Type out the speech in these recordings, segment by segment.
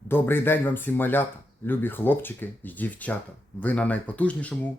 Добрий день вам всім малята, любі хлопчики і дівчата. Ви на найпотужнішому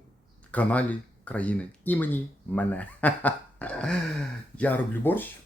каналі країни імені мене. Я роблю борщ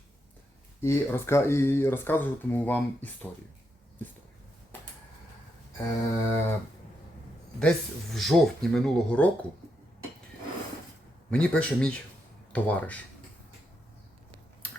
і, розка... і розказуватиму вам історію. історію. Е... Десь в жовтні минулого року мені пише мій товариш.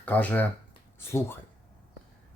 Каже, слухай.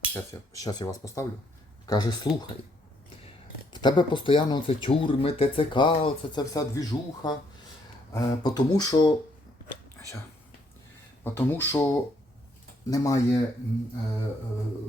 Щас я, щас я вас поставлю. Каже, слухай. В тебе постійно це тюрми, ТЦК, оце ця вся двіжуха. Е, потому що. Ща. Потому що немає е, е,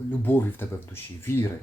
любові в тебе в душі, віри.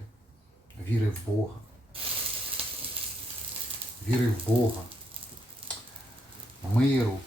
Віри в Бога. Віри в Бога. Миру,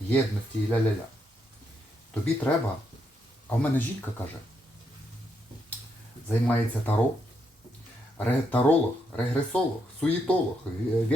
єдності і ля-ля-ля. Тобі треба. А в мене жінка каже, займається таро, таролог, регресолог, суєтолог, ві-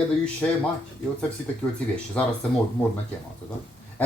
мать. І оце всі такі оці вещі. Зараз це модна тема. Це, так?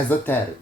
Езотерик.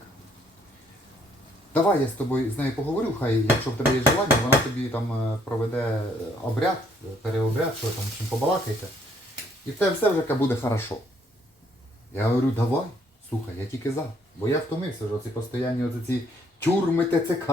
Давай я з тобою з нею поговорю, хай, якщо в тебе є желання, вона тобі там е, проведе е, обряд, е, переобряд, що там чим побалакаєте. І в тебе все вже буде хорошо. Я говорю, давай, слухай, я тільки за. Бо я втомився вже оці постійні оці ці тюрми, ТЦК,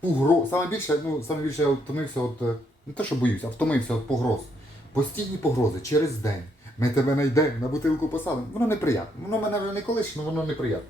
погроз. Саме більше, ну, саме більше я втомився от, е, не те, що боюсь, а втомився від погроз. Постійні погрози через день. Ми тебе знайдемо, на бутилку посадимо. Воно неприємно. Воно мене вже не колиш, але воно неприємно.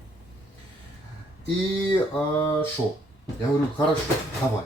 І е, що? Я говорю, хорошо, давай.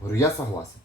Говорю, я согласен.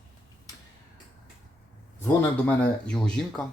Дзвонить до мене його жінка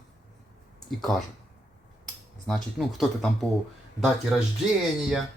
і каже. Значить, ну хто ти там по даті рождения,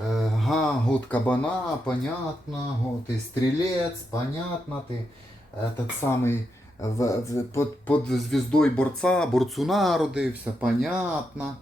э, га, год кабана, понятно, год ты стрелец, понятно, ты этот самый в, в, под, под звездой борца, борцуна родився, понятно.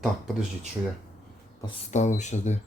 Так, подождіть, що я поставив щас де.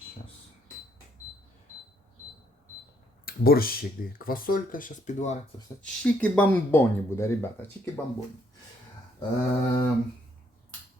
Щас. Борщик, де. Квасолька зараз підвариться, все. Чікі-бамбоні буде, ребята, чікі-бамбоні. Е,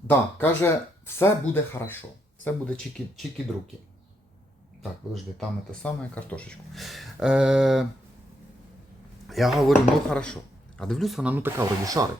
да, каже, все буде хорошо. Все буде чікі, чікі-друки. Так, подожди, там це саме картошечку. Е, я говорю, ну хорошо. А дивлюсь, вона ну така вроді шарить.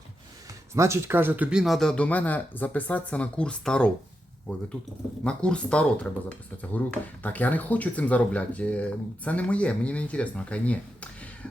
Значить, каже, тобі треба до мене записатися на курс Таро. Ой, тут. На курс Таро треба записатися. Говорю, так я не хочу цим заробляти. е, Це не моє, мені не інтересно. Вона каже, ні.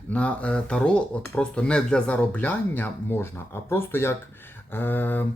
На е, Таро от просто не для заробляння можна, а просто як. Е,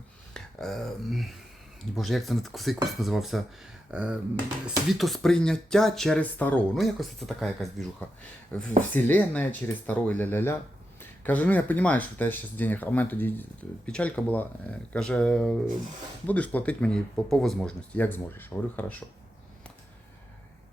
е, Боже, як це цей курс називався? Е, світосприйняття через Таро. Ну, якось це така якась двіжуха. Вселенная через Таро і ля-ля-ля. Каже, ну я розумію, що в тебе зараз денег, а в мене тоді печалька була. Е, Каже, будеш платити мені по, по можливості, як зможеш. Говорю, хорошо.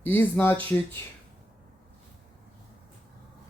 І, значить.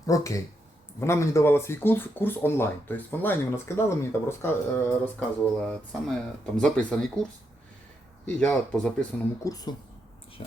Окей. Вона мені давала свій курс, курс онлайн. Тобто в онлайні вона скидала мені, там е, розказувала саме там записаний курс. І я по записаному курсу ще,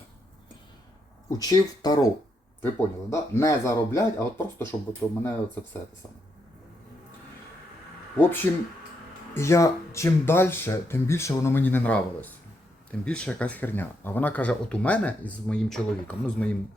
учив таро. Ви поняли, да? Не зароблять, а от просто, щоб от у мене це все те саме. В общем, я чим далі, тим більше воно мені не нравилось. Тим більше якась херня. А вона каже: от у мене із моїм чоловіком, ну з моїм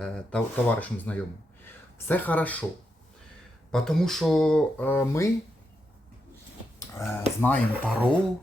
е, товаришем знайомим, все хорошо. Тому що е, ми е, знаємо Таро,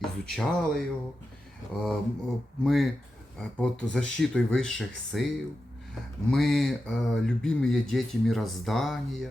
ізучали його. Е, м- Ми під защитою вищих сил. Ми е, любимі діти мироздання.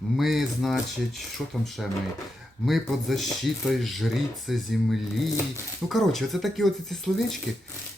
Ми, значить, що там ще ми? Ми під защитою жриці землі. Ну, коротше, це такі оці ці словечки.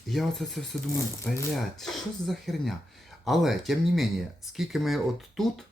І я оце це все думаю, блядь, що за херня? Але, тим не менше, скільки ми от тут,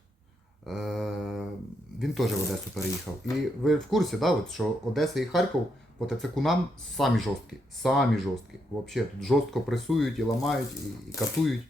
він теж в Одесу переїхав. І ви в курсі, да, от, що Одеса і Харків по ТЦК нам самі жорсткі. Самі жорсткі. Взагалі, тут жорстко пресують і ламають, і, і катують.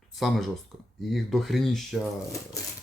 Тут саме жорстко. І їх дохреніща,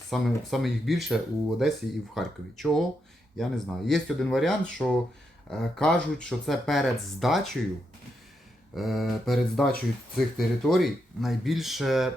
саме, саме їх більше у Одесі і в Харкові. Чого? Я не знаю. Є один варіант, що е, кажуть, що це перед здачею, е, перед здачею цих територій найбільше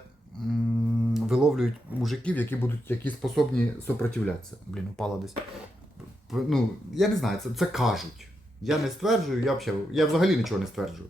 виловлюють мужиків, які будуть які способні сопротивлятися. Блін, упала десь. Ну, я не знаю, це, це кажуть. Я не стверджую, я взагалі, я взагалі нічого не стверджую.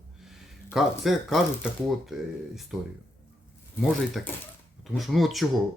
Це кажуть таку от е, історію. Може і таке. Тому що, ну от чого?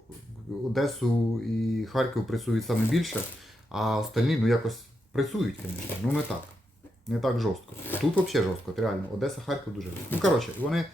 Одесу і Харків пресують саме більше, а остальні ну якось пресують, звісно. Ну не так. Не так жорстко. Тут взагалі жорстко, реально. Одеса, Харків дуже жорстко. Ну, коротше, вони,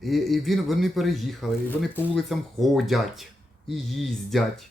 і, і він, вони переїхали, і вони по вулицям ходять і їздять.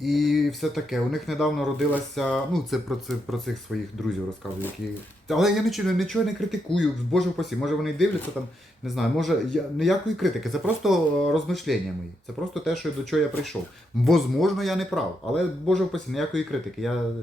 І все таке. У них недавно родилася, ну це про, це, про цих своїх друзів розказую, які. Але я нічого, нічого не критикую, Боже впасі. Може вони дивляться там, не знаю, може я ніякої критики. Це просто розмишлення мої. Це просто те, що до чого я прийшов. Возможно, я не прав, але Боже впасі, ніякої критики. Я,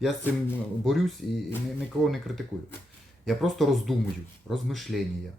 я з цим борюсь і, і нікого не критикую. Я просто роздумую, розмишлення.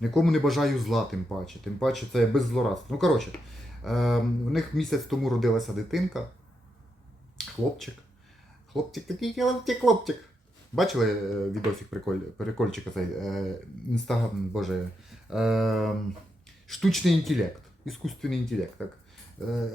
Нікому не бажаю зла, тим паче. Тим паче це без злорадства. Ну, коротше, е, в них місяць тому родилася дитинка. Хлопчик. Хлопчик такий хлопчик, хлопчик. Бачили е, відосик приколь, прикольчика цей е, інстаграм, боже. Е, штучний інтелект. Іскусственний інтелект. Так. Е,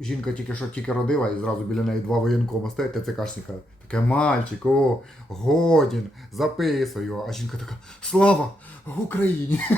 жінка тільки що тільки родила, і зразу біля неї два воєнкома стоять, ТЦКшника. Таке мальчик, о, годін, записую. А жінка така: Слава Україні!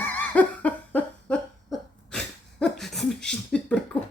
Смішний прикол.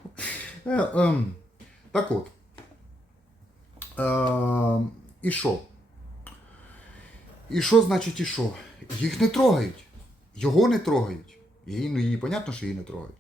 Е, ем, Так от. Е, і що? І що значить і що? Їх не трогають. Його не трогають. Її, ну, її понятно, що її не трогають.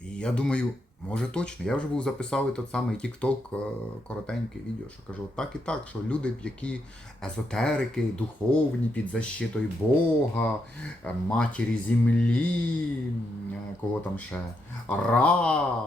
І я думаю, може точно. Я вже був записав і тот самий TikTok, е, коротеньке відео, що кажу, так і так, що люди, які езотерики, духовні, під защитою Бога, е, матері землі, е, кого там ще, Ра.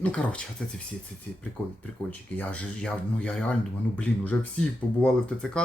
Ну, коротше, оце ці всі ці, ці прикол, прикольчики. Я я, ну, я реально думаю, ну блін, вже всі побували в ТЦК.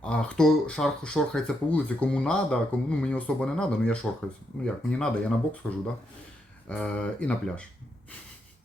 А хто шарх, шорхається по вулиці, кому надо, кому ну, мені особо не надо, ну я шорхаюсь. Ну як, мені надо, я на бокс хожу, да? Е, і на пляж.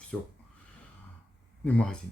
Все. І в магазин.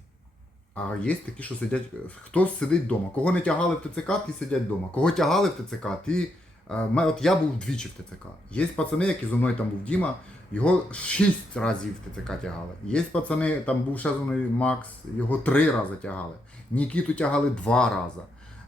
А є такі, що сидять. Хто сидить вдома? Кого не тягали в ТЦК, ті сидять вдома. Кого тягали в ТЦК, ті. е, От я був двічі в ТЦК. Є пацани, які зі мною там був Діма, його шість разів в ТЦК тягали. Є пацани, там був ще зі мною Макс, його три рази тягали. Нікіту тягали два рази.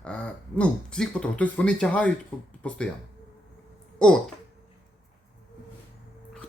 Е, Ну, всіх потроху. Тобто вони тягають постійно. От.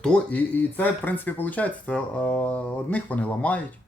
Хто? І, і це, в принципі, виходить, це, е, одних вони ламають,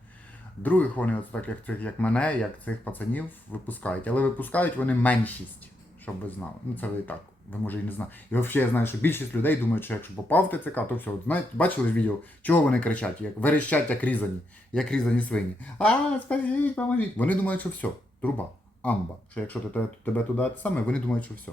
других вони, от так, як, цих, як мене, як цих пацанів, випускають. Але випускають вони меншість, щоб ви знали. Ну, це ви і так, ви може і не знаєте. І взагалі я знаю, що більшість людей думають, що якщо попав в ТЦК, то все. Знаєте, бачили відео, чого вони кричать, як верещать, як різані, як різані свині. А, спасіть, поможіть. Вони думають, що все, труба, амба. Що якщо ти, тебе- туди саме, вони думають, що все.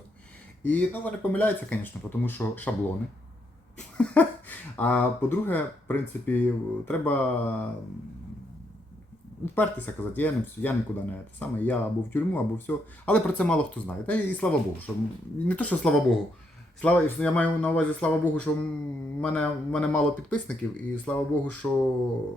І ну, вони помиляються, звісно, тому що шаблони. А по-друге, в принципі, треба впертися, казати, я, не, я нікуди не те саме, я або в тюрму, або все. Але про це мало хто знає. Та і слава Богу, що не те, що слава Богу. Слава, я маю на увазі, слава Богу, що в мене, в мене мало підписників, і слава Богу, що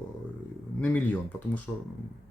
не мільйон, тому що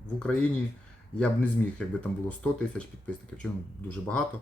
в Україні я б не зміг, якби там було 100 тисяч підписників, чи ну, дуже багато,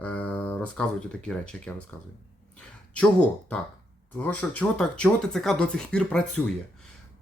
е, розказувати такі речі, як я розказую. Чого так? Того, що, чого, так, чого ТЦК до цих пір працює?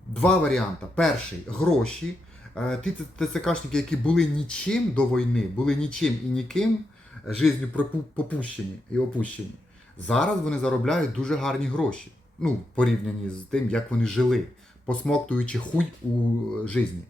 Два варіанти. Перший гроші. Е, Ті ТЦКшники, які були нічим до війни, були нічим і ніким, е, жизнью попущені і опущені. Зараз вони заробляють дуже гарні гроші. Ну, в порівнянні з тим, як вони жили, посмоктуючи хуй у е, житті.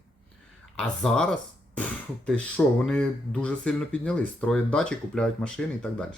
А зараз, пф, ти що, вони дуже сильно піднялись, строять дачі, купляють машини і так далі.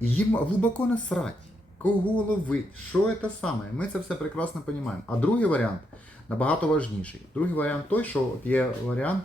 І їм глибоко насрать. Кого ловить, що це саме. Ми це все прекрасно розуміємо. А другий варіант набагато важніший. Другий варіант той, що от є варіант,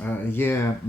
е, є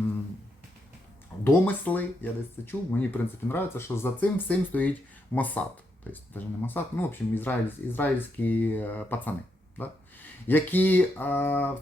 домисли, я десь це чув, мені в принципі подобається, що за цим всім стоїть Моссад. Тобто, навіть не Моссад, ну, в общем, ізраїль, ізраїльські е, пацани. Які е,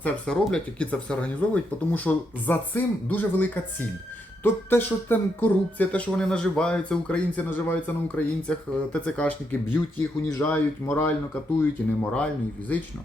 це все роблять, які це все організовують, тому що за цим дуже велика ціль. То те, що там корупція, те, що вони наживаються, українці наживаються на українцях, е, ТЦКшники б'ють їх, уніжають, морально катують, і не морально, і фізично.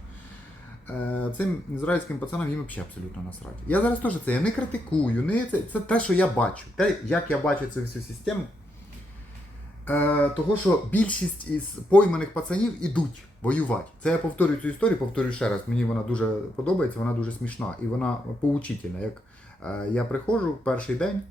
Е, Цим ізраїльським пацанам їм взагалі абсолютно насрать. Я зараз теж це я не критикую, не це, це те, що я бачу, те, як я бачу цю всю систему. Е, того, що більшість із пойманих пацанів ідуть воювати. Це я повторюю цю історію, повторюю ще раз. Мені вона дуже подобається, вона дуже смішна і вона поучительна. Як я приходжу перший день,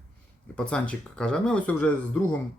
і пацанчик каже, ми ось вже з другом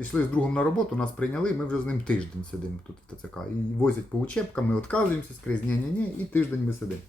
йшли з другом на роботу, нас прийняли, ми вже з ним тиждень сидимо тут в ТЦК. І возять по учебкам, ми відказуємося скрізь, ні-ні-ні, і тиждень ми сидимо.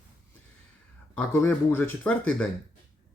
А коли я був уже четвертий день,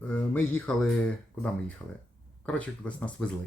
е, ми їхали. Куди ми їхали? Коротше, кудись нас везли.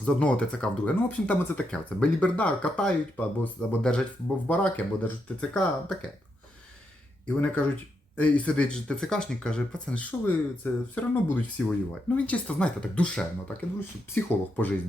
З одного ТЦК в друге. Ну, в общем, там це таке. Це беліберда, катають, або, або держать в бараки, або держать ТЦК, таке. І вони кажуть, е, і сидить ТЦКшник, каже, пацани, що ви це все одно будуть всі воювати. Ну він чисто, знаєте, так душевно, так я думаю, що психолог по житті.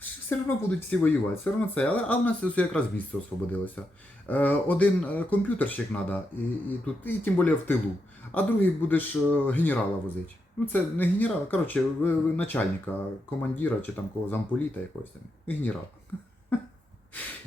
Все одно будуть всі воювати, все одно це. Але а в нас ось якраз місце освободилося. Е, один е, комп'ютерщик треба, і, і тут, і тим більше в тилу. А другий будеш е, генерала возити. Ну це не генерал, коротше, ви, ви начальника, командира чи там кого замполіта якогось. Генерал.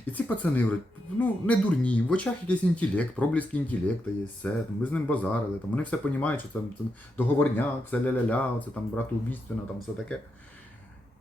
І ці пацани говорять, ну не дурні, в очах якийсь інтелект, проблиски інтелекту є, все, ми з ним базарили, там, вони все розуміють, що там, це договорняк, все ля-ля-ля, це там братоубійственно, там все таке.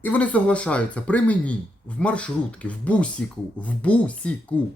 І вони соглашаються при мені, в маршрутці, в бусіку, в бусіку.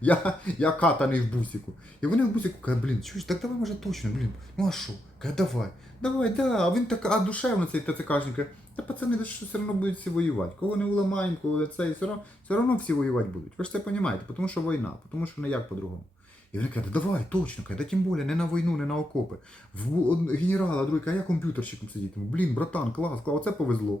Я, я катаний в бусіку. І вони в бусіку кажуть, блін, чуєш, так давай може точно, блін. Ну а що? Каже, давай, давай, да. А він так, а душевно цей ТЦКшник та пацани, що все одно будуть всі воювати. Кого не уламаємо, кого це, і все одно, все одно всі воювати будуть. Ви ж це розумієте, тому що війна, тому що не як по-другому. І вони кажуть, давай, точно, да тим більше, не на війну, не на окопи. В генерала, другий каже, а я комп'ютерщиком сидітиму. Блін, братан, клас, клас, оце повезло.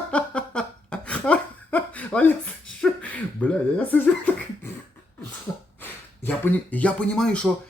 А я сижу, бля, я сижу так. Я, понімаю, що.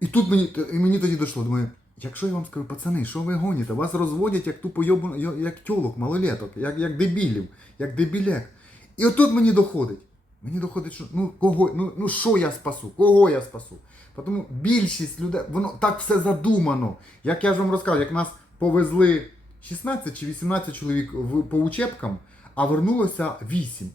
І тут мені тоді дійшло, думаю, якщо я вам скажу, пацани, що ви гоніте? Вас розводять як тупо йобану, як тьолок, малолеток, як, як дебілів, як дебілек. І отут мені доходить. Мені доходить, що ну кого, ну, ну що я спасу? Кого я спасу? Тому більшість людей, воно так все задумано. Як я ж вам розказав, як нас повезли 16 чи 18 чоловік в, по учебкам, а вернулося 8,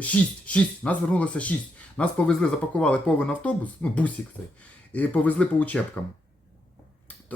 6, 6, нас вернулося 6. Нас повезли, запакували повен автобус, ну бусик цей, і повезли по учебкам.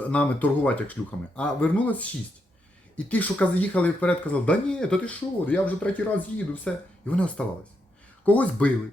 Нами торгувати як шлюхами. А вернулось 6. І ті, що їхали вперед, казали, да ні, то ти що, я вже третій раз їду, все. І вони оставались. Когось били.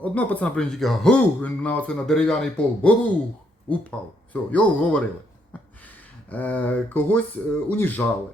Одного пацана прийняв тільки гух на, оце, на дерев'яний пол, бабух, упав. Все, його говорили. Е, когось е, уніжали,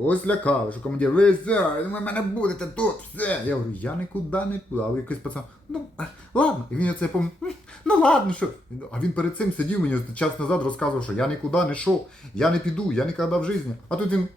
когось лякали, що командир, ви все, ви мене будете тут, все. Я говорю, я нікуди не туди. А якийсь пацан, ну ладно. І він оце помнив, «М, ну ладно, що. А він перед цим сидів мені час назад розказував, що я нікуди не йшов, я не піду, я ніколи в житті. А тут він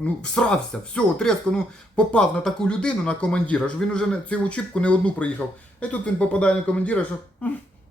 ну, всрався, все, от ну, попав на таку людину, на командира, що він уже не, цю учебку не одну проїхав. І тут він попадає на командира, що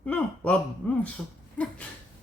ну, ладно, ну що,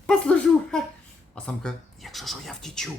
послужу. А сам каже, якщо що, я втічу.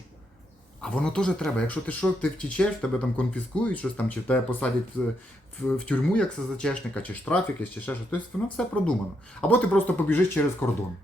А воно теж треба. Якщо ти що, ти втічеш, тебе там конфіскують щось там, чи тебе посадять в, в, в тюрму як СЗЧшника, чи штраф якийсь, чи ще щось. Тобто воно все продумано. Або ти просто побіжиш через кордон.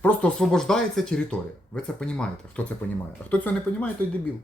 Просто освобождається територія. Ви це розумієте, хто це розуміє. А хто цього не розуміє, той дебіл.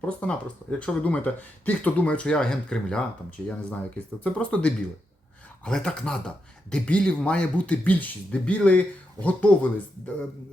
Просто-напросто. Якщо ви думаєте, ті, хто думає, що я агент Кремля, там, чи я не знаю якийсь, це просто дебіли. Але так треба. Дебілів має бути більшість. Дебіли готовились.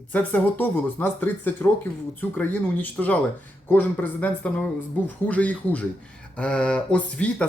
Це все готовилось. Нас 30 років цю країну унічтожали. Кожен президент станов- був хуже і хуже. Е, освіта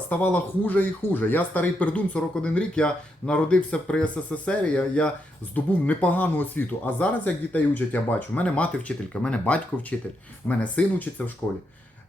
ставала хуже і хуже. Я старий пердун, 41 рік, я народився при СССР, я, я здобув непогану освіту. А зараз, як дітей учать, я бачу, в мене мати вчителька, в мене батько вчитель, в мене син учиться в школі.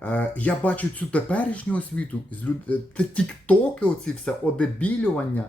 Е, я бачу цю теперішню освіту, з е, тіктоки, оці все одебілювання,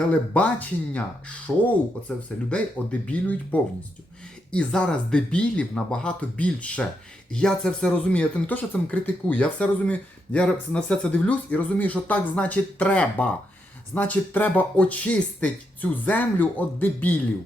телебачення, шоу, оце все людей одебілюють повністю. І зараз дебілів набагато більше. І я це все розумію. Я не то, що це критикую, я все розумію. Я на все це дивлюсь і розумію, що так значить треба. Значить, треба очистити цю землю від дебілів.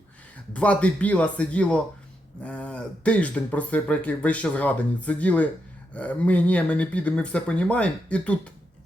Два дебіла сиділо е, тиждень, про це, про який ви ще згадані, сиділи. е, Ми ні, ми не підемо, ми все розуміємо. І тут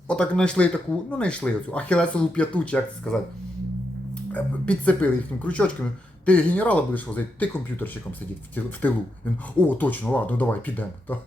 отак знайшли таку, ну знайшли оцю ахілесову п'яту, чи як це сказати. Е, Підцепили їхнім крючочком. Ти генерала будеш возити, ти комп'ютерщиком сидіть в, тилу. Він, о, точно, ладно, давай, підемо.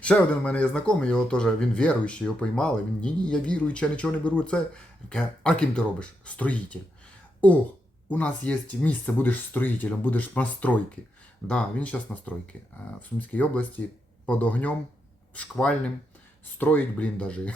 Ще один у мене є знайомий, його теж він віруючий, його поймали. Він ні, ні, я віруючий, я нічого не беру. Це. А ким ти робиш? Строїтель. О, у нас є місце, будеш строїтелем, будеш на стройки. Да, він зараз на стройки. Е, В Сумській області під огнем, шквальним, строїть бліндажі.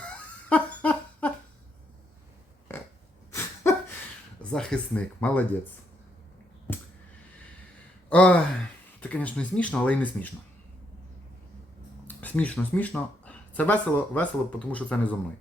Захисник, молодець. Це, звісно, і смішно, але й не смішно. Смішно, смішно. Це весело, весело, тому що це не зо мною.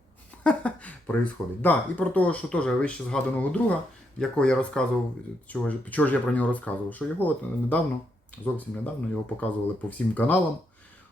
Происходить. Да, і про того, що теж вище згаданого друга, якого я розказував, чого чого ж я про нього розказував, що його от недавно, зовсім недавно його показували по всім каналам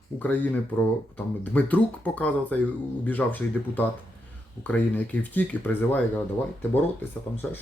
України. Про там Дмитрук показував цей убіжавший депутат України, який втік і призиває, і каже, давайте боротися, там ще ж.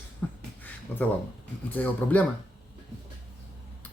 Ну це ладно. Це його проблеми.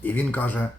І він каже.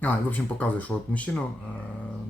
А, і в общем показує, що от мужчину е,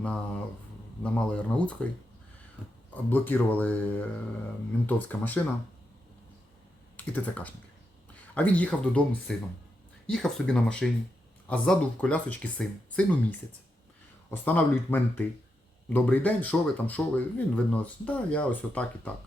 на, на Малої Арнаутської блокували е, ментовська машина і ТЦКшники. А він їхав додому з сином. Їхав собі на машині, а ззаду в колясочки син. Сину місяць. Останавлюють менти. Добрий день, що ви там, що ви? Він видно, да, я ось отак і так.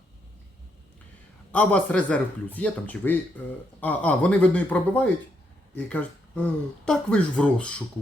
А у вас резерв плюс є там, чи ви. е, А, а вони, видно, і пробивають і кажуть, «Е, так ви ж в розшуку.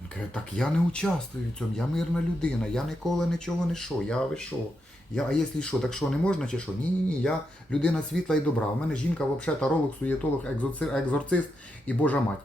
Він каже, так я не участвую в цьому, я мирна людина, я ніколи нічого не що, я ви що? Я, а якщо що, так що не можна чи що? Ні, ні, я людина світла і добра. У мене жінка взагалі таролог, суєтолог, екзорцист і Божа мать.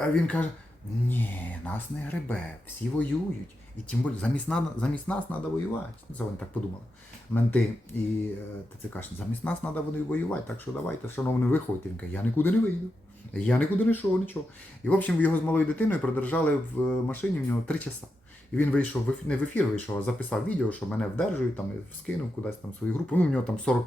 А він каже: ні, нас не гребе, всі воюють. І тим більше замість, надо, замість нас треба воювати. Це вони так подумали. Менти і е, ТЦКшні, замість нас треба воювати. Так що давайте, шановні, виходьте. Він каже, я нікуди не вийду. Я нікуди не йшов, нічого. І в общем, його з малою дитиною продержали в е, машині в нього три часа. І він вийшов не в ефір вийшов, а записав відео, що мене вдержують, там скинув кудись там свою групу. Ну, в нього там 40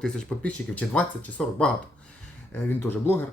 тисяч підписчиків, чи 20, чи 40, багато. Е, Він теж блогер.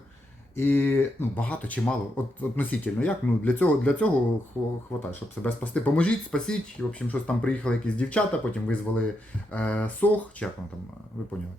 І ну, багато чи мало. От относительно як. Ну, для цього для цього хватає, щоб себе спасти. Поможіть, спасіть. В общем, щось там приїхали якісь дівчата, потім визвали е, сох, чи як воно там, е, ви поняли.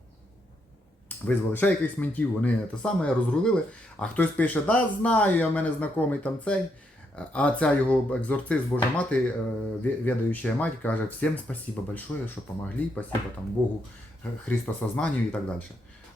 Визвали ще якихось ментів, вони те саме розрулили. А хтось пише, да, знаю, я в мене знайомий там цей. А ця його екзорцист, Божа мати, е, ведаюча мать, каже, всім спасибо большое, що помогли, спасибо там Богу, Христосознанню і так далі.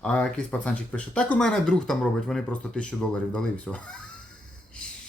А якийсь пацанчик пише, так у мене друг там робить, вони просто тисячу доларів дали і все.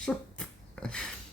Що?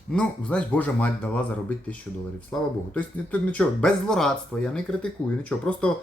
Ну, знаєш, Божа мать дала заробити тисячу доларів. Слава Богу. Тобто тут нічого, без злорадства, я не критикую, нічого. Просто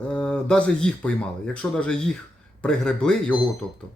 е, навіть їх поймали. Якщо навіть їх пригребли, його тобто.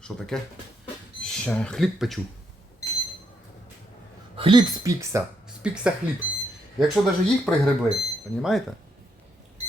Що таке? Ще хліб печу. Хліб спікся. Спікся хліб. Якщо навіть їх пригребли, розумієте?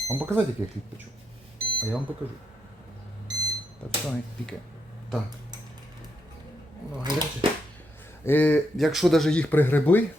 Вам показати, як я хліб печу? А я вам покажу. Так що не пікає. Так. Воно гаряче. Е, якщо навіть їх пригребли,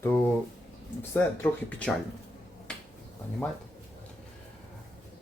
то все трохи печально. Понімаєте?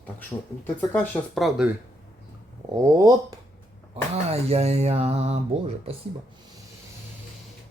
Так що ТЦК зараз правда. Оп! Ай-яй-яй, боже, спасибо.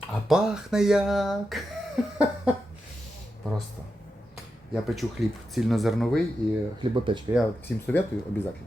А пахне як. Просто. Я печу хліб цільнозерновий і хліботечка. Я всім советую обов'язково.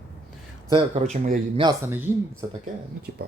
Це, коротше, моє м'ясо не їм, це таке, ну, типа,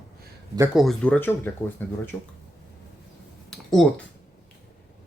для когось дурачок, для когось не дурачок. От.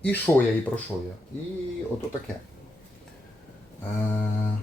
І що я, і про що я? І от таке. Е...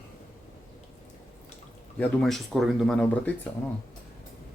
Я думаю, що скоро він до мене обратиться. Воно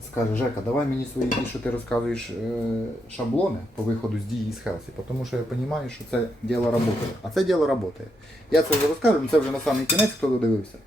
скаже, Жека, давай мені свої ті, що ти розказуєш е, шаблони по виходу з дії з Хелсі, тому що я розумію, що це діло працює. А це діло працює. Я це вже розкажу, але це вже на самий кінець, хто додивився.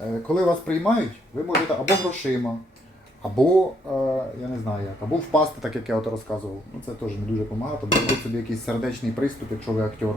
Е, коли вас приймають, ви можете або грошима, або, е, я не знаю як, або впасти, так як я от розказував. Ну це теж не дуже допомагає, зробити собі якийсь сердечний приступ, якщо ви актер.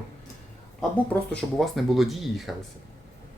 Або просто, щоб у вас не було дії і Хелсі.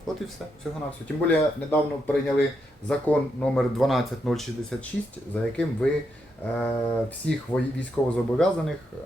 От і все, всього на все. Тим більше недавно прийняли закон номер 12066, за яким ви е, всіх військовозобов'язаних е,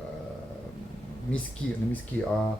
міські, не міські, а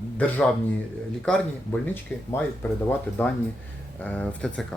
державні лікарні, больнички мають передавати дані е, в ТЦК.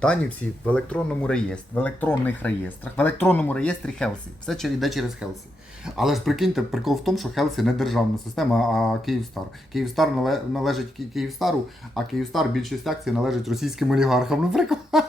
Дані всі в електронному реєстрі, в електронних реєстрах, в електронному реєстрі Хелсі. Все йде через Хелсі. Але ж прикиньте, прикол в тому, що Хелсі не державна система, а Київстар. Київстар належить Київстару, а Київстар більшість акцій належить російським олігархам. Ну прикол.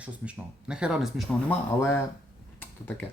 А що смішного? Нехера не смішного нема, але то таке.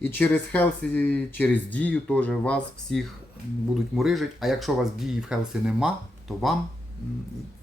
І через Хелсі, через дію теж вас всіх будуть мурижити. А якщо у вас дії в Хелсі нема, то вам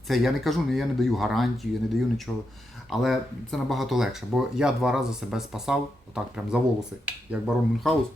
це я не кажу, я не даю гарантію, я не даю нічого. Але це набагато легше, бо я два рази себе спасав, отак прям за волоси, як барон Мюнхгаус,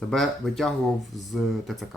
себе витягував з ТЦК.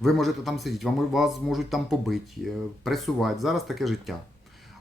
Ви можете там сидіти, вас можуть там побити, е, пресувати. Зараз таке життя.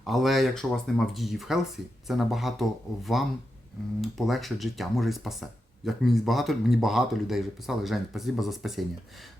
Але якщо у вас нема в дії в Хелсі, це набагато вам полегшить життя, може і спасе. Як мені багато, мені багато людей вже писали, Жень, спасибо за спасіння.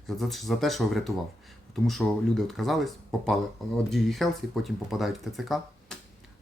За, за те, що врятував. Тому що люди відказались, попали від дії Хелсі, потім попадають в ТЦК,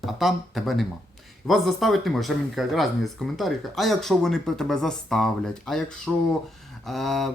а там тебе нема. І Вас заставить не може. Мені кажуть, різні з коментарів, а якщо вони тебе заставлять, а якщо е,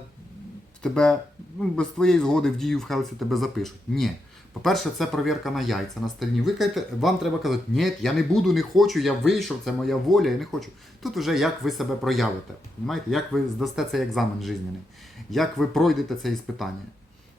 тебе ну, без твоєї згоди в дію в Хелсі тебе запишуть. Ні. По-перше, це провірка на яйця на стальні. Ви вам треба казати, ні, я не буду, не хочу, я вийшов, це моя воля, я не хочу. Тут вже як ви себе проявите, розумієте? як ви здасте цей екзамен жизненний, як ви пройдете це іспитання.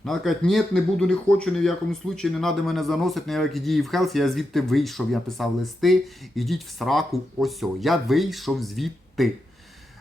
Вона каже, ні, не буду, не хочу, ні в якому случаї, не треба мене заносити, ніякі дії в Хелсі, я звідти вийшов, я писав листи, ідіть в сраку, ось о. Я вийшов звідти.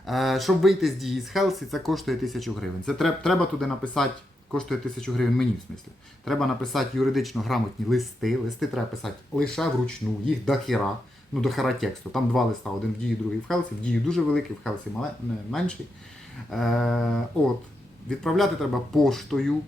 Е, щоб вийти з дії з Хелсі, це коштує тисячу гривень. Це треба, треба туди написати, коштує тисячу гривень мені, в смислі. Треба написати юридично грамотні листи. Листи треба писати лише вручну, їх до хіра, ну до хера тексту. Там два листа, один в дії, другий в Хелсі. В дії дуже великий, в Хелсі мале- менший. Е, от. Відправляти треба поштою,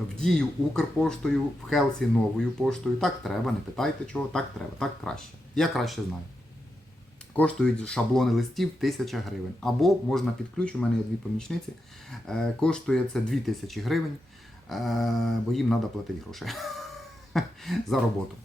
в дію Укрпоштою, в Хелсі новою поштою. Так треба, не питайте чого, так треба, так краще. Я краще знаю. Коштують шаблони листів 1000 гривень. Або можна під ключ, у мене є дві помічниці. Е, коштує це 2000 гривень, е, бо їм треба платити гроші за роботу.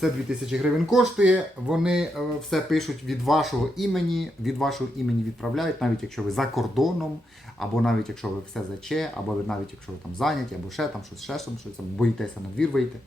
Це 2000 гривень коштує. Вони е, все пишуть від вашого імені, від вашого імені відправляють, навіть якщо ви за кордоном, або навіть якщо ви все ЗЧ, або навіть якщо ви там зайняті, або ще там щось, ще там, щось там, боїтеся на двір вийти.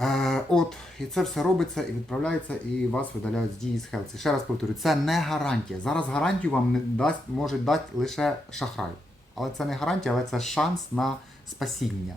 Е, от, і це все робиться і відправляється, і вас видаляють з дії з Хелсі. Ще раз повторюю, це не гарантія. Зараз гарантію вам не дасть, може дати лише шахрай. Але це не гарантія, але це шанс на спасіння.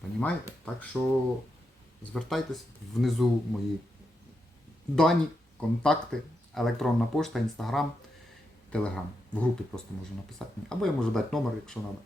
Понімаєте? Так що звертайтесь внизу мої дані, контакти, електронна пошта, інстаграм, телеграм. В групі просто можу написати. Або я можу дати номер, якщо треба.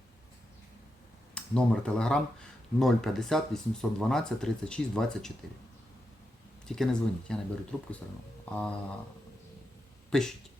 Номер телеграм 050 812 36 24. Тільки не дзвоніть, я не беру трубку все одно. А пишіть.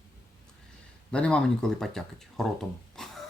Да нема мені коли потякати ротом.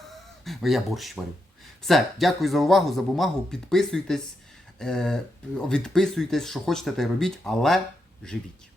Я борщ варю. Все, дякую за увагу, за бумагу. Підписуйтесь, е, відписуйтесь, що хочете, та й робіть, але живіть.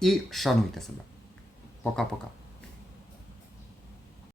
І шануйте себе. Пока-пока.